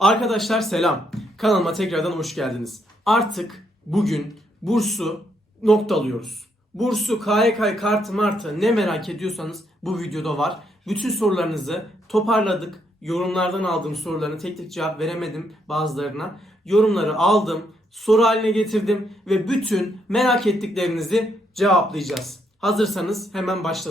Arkadaşlar selam. Kanalıma tekrardan hoş geldiniz. Artık bugün bursu noktalıyoruz. Bursu, KYK, kartı martı ne merak ediyorsanız bu videoda var. Bütün sorularınızı toparladık. Yorumlardan aldığım sorularını tek tek cevap veremedim bazılarına. Yorumları aldım, soru haline getirdim ve bütün merak ettiklerinizi cevaplayacağız. Hazırsanız hemen başla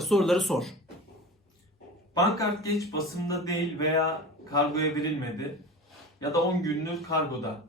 soruları sor. Bankart geç basımda değil veya kargoya verilmedi ya da 10 günlük kargoda.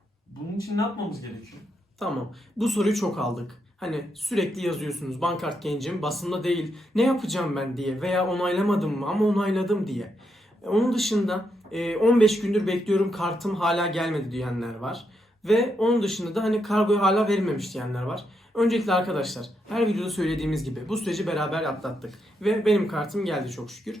Bunun için ne yapmamız gerekiyor? Tamam. Bu soruyu çok aldık. Hani sürekli yazıyorsunuz bankart gencim basımda değil ne yapacağım ben diye veya onaylamadım mı ama onayladım diye. E, Onun dışında e, 15 gündür bekliyorum kartım hala gelmedi diyenler var. Ve onun dışında da hani kargoya hala verilmemiş diyenler var. Öncelikle arkadaşlar her videoda söylediğimiz gibi bu süreci beraber atlattık. Ve benim kartım geldi çok şükür.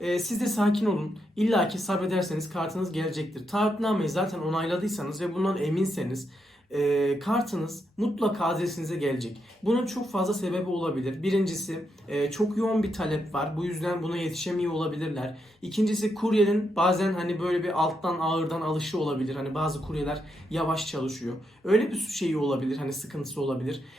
E, siz de sakin olun. İlla ki sabrederseniz kartınız gelecektir. Taahhütnameyi zaten onayladıysanız ve bundan eminseniz e, kartınız mutlaka adresinize gelecek. Bunun çok fazla sebebi olabilir. Birincisi e, çok yoğun bir talep var. Bu yüzden buna yetişemiyor olabilirler. İkincisi kuryerin bazen hani böyle bir alttan ağırdan alışı olabilir. Hani bazı kuryeler yavaş çalışıyor. Öyle bir şeyi olabilir. Hani sıkıntısı olabilir.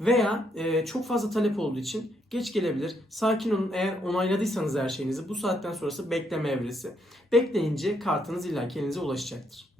Veya e, çok fazla talep olduğu için geç gelebilir. Sakin olun. Eğer onayladıysanız her şeyinizi bu saatten sonrası bekleme evresi. Bekleyince kartınız illaki elinize ulaşacaktır.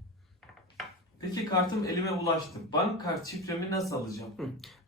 Peki kartım elime ulaştı. Bank kart şifremi nasıl alacağım?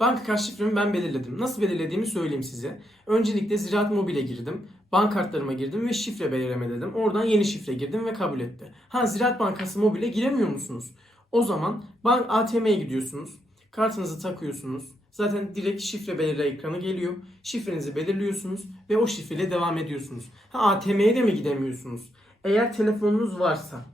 Banka kart şifremi ben belirledim. Nasıl belirlediğimi söyleyeyim size. Öncelikle Ziraat Mobil'e girdim. Bank kartlarıma girdim ve şifre belirleme dedim. Oradan yeni şifre girdim ve kabul etti. Ha Ziraat Bankası Mobil'e giremiyor musunuz? O zaman bank ATM'ye gidiyorsunuz. Kartınızı takıyorsunuz. Zaten direkt şifre belirle ekranı geliyor. Şifrenizi belirliyorsunuz ve o şifreyle devam ediyorsunuz. Ha ATM'ye de mi gidemiyorsunuz? Eğer telefonunuz varsa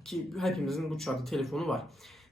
ki hepimizin bu çağda telefonu var.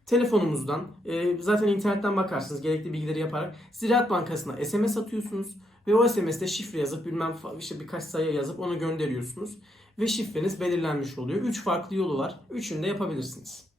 Telefonumuzdan e, zaten internetten bakarsınız gerekli bilgileri yaparak Ziraat Bankası'na SMS atıyorsunuz ve o SMS'te şifre yazıp bilmem işte birkaç sayı yazıp onu gönderiyorsunuz ve şifreniz belirlenmiş oluyor. 3 farklı yolu var. Üçünü de yapabilirsiniz.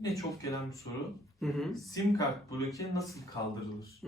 Yine çok gelen bir soru. Hı hı. Sim kart bloke nasıl kaldırılır?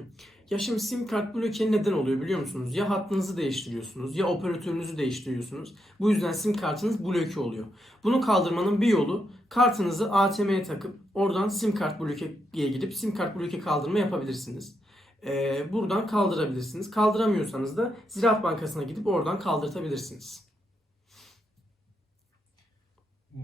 Ya şimdi sim kart bloke neden oluyor biliyor musunuz? Ya hattınızı değiştiriyorsunuz ya operatörünüzü değiştiriyorsunuz. Bu yüzden sim kartınız bloke oluyor. Bunu kaldırmanın bir yolu kartınızı ATM'ye takıp oradan sim kart bloke'ye gidip sim kart bloke kaldırma yapabilirsiniz. Ee, buradan kaldırabilirsiniz. Kaldıramıyorsanız da Ziraat Bankası'na gidip oradan kaldırtabilirsiniz.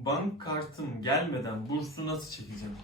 Bank kartım gelmeden bursu nasıl çekeceğim?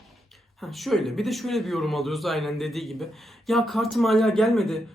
Ha şöyle bir de şöyle bir yorum alıyoruz aynen dediği gibi. Ya kartım hala gelmedi.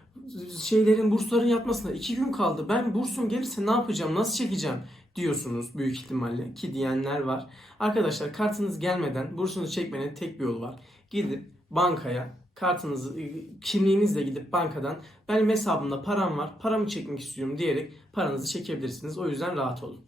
Şeylerin bursların yatmasına iki gün kaldı. Ben bursum gelirse ne yapacağım? Nasıl çekeceğim? diyorsunuz büyük ihtimalle ki diyenler var. Arkadaşlar kartınız gelmeden bursunuzu çekmenin tek bir yolu var. Gidip bankaya kartınızı kimliğinizle gidip bankadan benim hesabımda param var paramı çekmek istiyorum diyerek paranızı çekebilirsiniz. O yüzden rahat olun.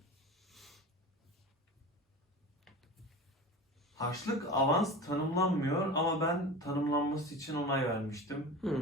Harçlık avans tanımlanmıyor ama ben tanımlanması için onay vermiştim. Hı.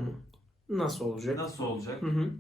Nasıl olacak? Nasıl olacak? Hı hı.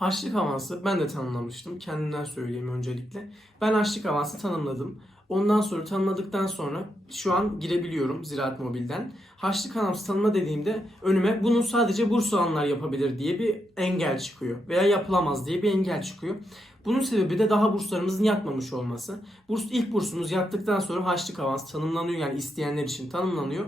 Harçlık avansı ben de tanımlamıştım. Kendimden söyleyeyim öncelikle. Ben harçlık avansı tanımladım. Ondan sonra tanımladıktan sonra şu an girebiliyorum Ziraat Mobil'den. Harçlık avansı tanımla dediğimde önüme bunu sadece burs alanlar yapabilir diye bir engel çıkıyor. Veya yapılamaz diye bir engel çıkıyor. Bunun sebebi de daha burslarımızın yatmamış olması. Burs ilk bursumuz yattıktan sonra harçlık avans tanımlanıyor yani isteyenler için tanımlanıyor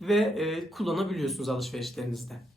ve e, kullanabiliyorsunuz alışverişlerinizde.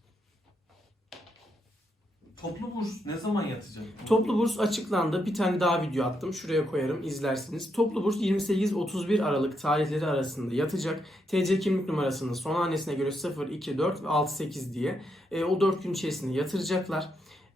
Toplu burs ne zaman yatacak? Toplu burs açıklandı. Bir tane daha video attım. Şuraya koyarım izlersiniz. Toplu burs 28-31 Aralık tarihleri arasında yatacak. TC kimlik numarasının son hanesine göre 0, 2, 4 ve 6, 8 diye. E, o 4 gün içerisinde yatıracaklar.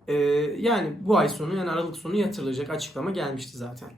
E, yani bu ay sonu yani Aralık sonu yatırılacak açıklama gelmişti zaten.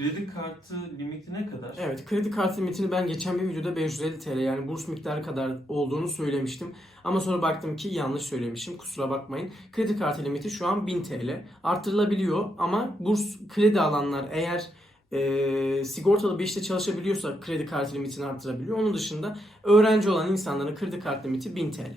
Kredi kartı limiti ne kadar? Evet kredi kartı limitini ben geçen bir videoda 550 TL yani burs miktarı kadar olduğunu söylemiştim. Ama sonra baktım ki yanlış söylemişim kusura bakmayın. Kredi kartı limiti şu an 1000 TL. Arttırılabiliyor ama burs kredi alanlar eğer e, sigortalı bir işte çalışabiliyorsa kredi kartı limitini arttırabiliyor. Onun dışında öğrenci olan insanların kredi kartı limiti 1000 TL.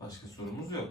Başka sorumuz yok.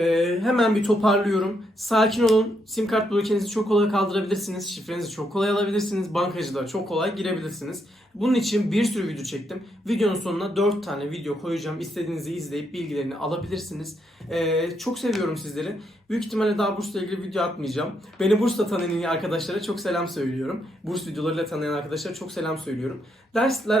Ee, hemen bir toparlıyorum. Sakin olun. Sim kart blokenizi çok kolay kaldırabilirsiniz. Şifrenizi çok kolay alabilirsiniz. Bankacılığa çok kolay girebilirsiniz. Bunun için bir sürü video çektim. Videonun sonuna 4 tane video koyacağım. İstediğinizi izleyip bilgilerini alabilirsiniz. Ee, çok seviyorum sizleri. Büyük ihtimalle daha bursla ilgili video atmayacağım. Beni bursla tanıyan arkadaşlara çok selam söylüyorum. Burs videolarıyla tanıyan arkadaşlara çok selam söylüyorum. Dersler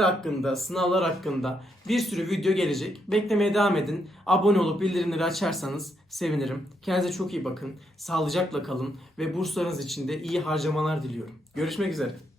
hakkında, sınavlar hakkında bir sürü video gelecek. Beklemeye devam edin. Abone olup bildirimleri açarsanız sevinirim. Kendinize çok iyi bakın. Sağlıcakla kalın ve burslarınız için de iyi harcamalar diliyorum. Görüşmek üzere.